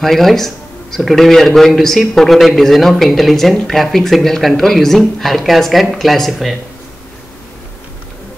Hi guys, so today we are going to see prototype design of intelligent traffic signal control using Cascade classifier.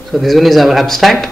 So this one is our abstract.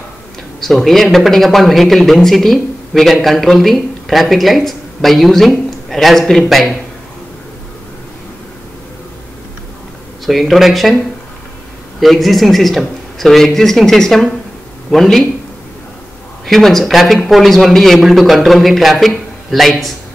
So here depending upon vehicle density we can control the traffic lights by using Raspberry Pi. So introduction, the existing system. So the existing system only humans, traffic police only able to control the traffic lights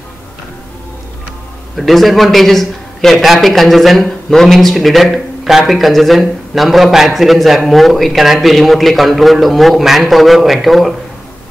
disadvantages here traffic congestion no means to detect traffic congestion number of accidents are more it cannot be remotely controlled more manpower required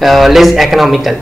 uh, less economical.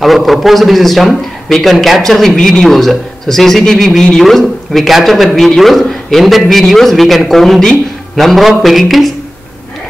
Our proposed system we can capture the videos. So cctv videos we capture the videos. In that videos we can count the number of vehicles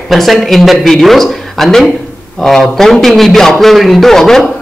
present in that videos. And then uh, counting will be uploaded into our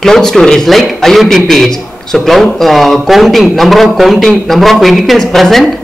cloud storage like iot page so cloud uh, counting number of counting number of vehicles present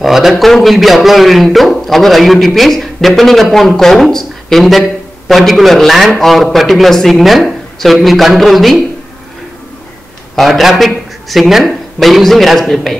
uh, that count will be uploaded into our page depending upon counts in that particular LAN or particular signal so it will control the uh, traffic signal by using Raspberry Pi.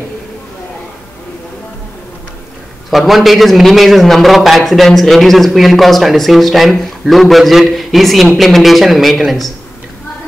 So advantages minimizes number of accidents, reduces fuel cost and saves time, low budget, easy implementation and maintenance.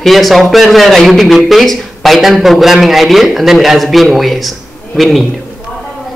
Here software is IoT web page, Python programming IDLE and then Raspbian OS we need.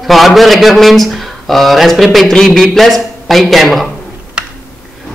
So hardware requirements uh, Raspberry Pi 3B plus Pi camera.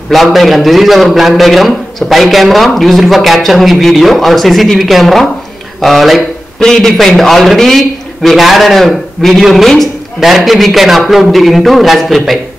Block diagram. This is our block diagram. So Pi camera used for capturing the video or CCTV camera uh, like predefined already we had a video means directly we can upload the into Raspberry Pi.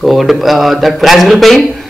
So uh, that Raspberry Pi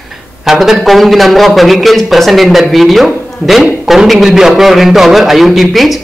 after that count the number of vehicles present in that video then counting will be uploaded into our IoT page.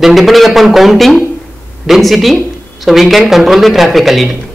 Then depending upon counting density so we can control the traffic LED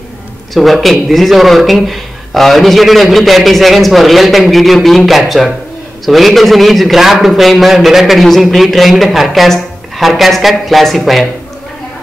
so working this is our working uh, initiated every 30 seconds for real-time video being captured. So vehicles in each grabbed frame are detected using pre-trained Cascade classifier.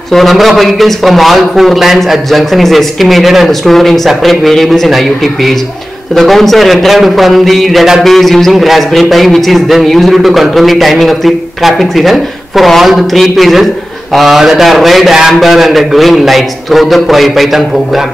So number of vehicles from all four lands at junction is estimated and stored in separate variables in IoT page so the counts are retrieved from the database using Raspberry Pi which is then used to control the timing of the traffic signal for all the three pages uh, that are red, amber and green lights through the Python program.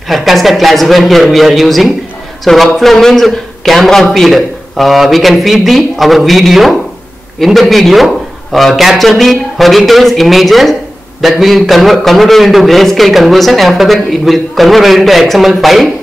Cascade classifier here we are using. So workflow means camera feed. Uh, we can feed the our video. In the video uh, capture the vehicles images that will convert converted into grayscale conversion. After that it will convert into XML file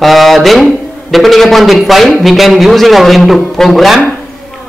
uh, then depending upon the file we can using our into program.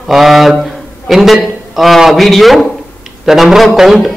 Uh, in that uh, video the number of count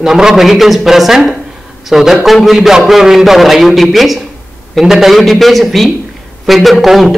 number of vehicles present. So that count will be uploaded into our IoT page. In that IoT page we fed the count.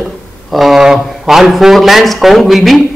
Uh, all four lands count will be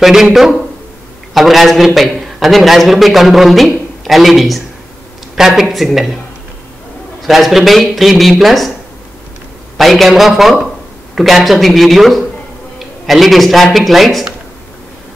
fed into our Raspberry Pi. And then Raspberry Pi control the LEDs traffic signal. So Raspberry Pi 3B plus Pi camera for to capture the videos, LED traffic lights,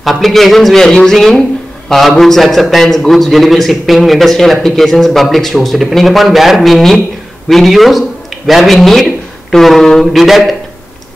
applications we are using in uh, goods acceptance, goods delivery shipping, industrial applications, public stores. So depending upon where we need videos, where we need to detect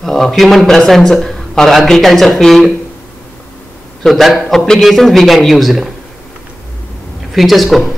uh, human presence or agriculture field. So that applications we can use it. Feature scope.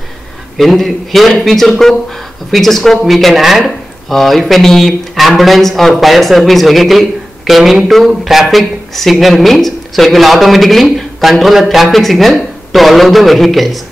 In the, here feature scope, feature scope we can add Uh, if any ambulance or fire service vehicle came into traffic signal means so it will automatically control the traffic signal to all of the vehicles.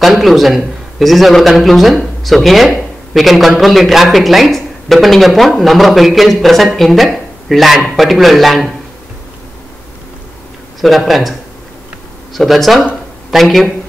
Conclusion. This is our conclusion. So here we can control the traffic lights depending upon number of vehicles present in that land particular land. So reference. So that's all. Thank you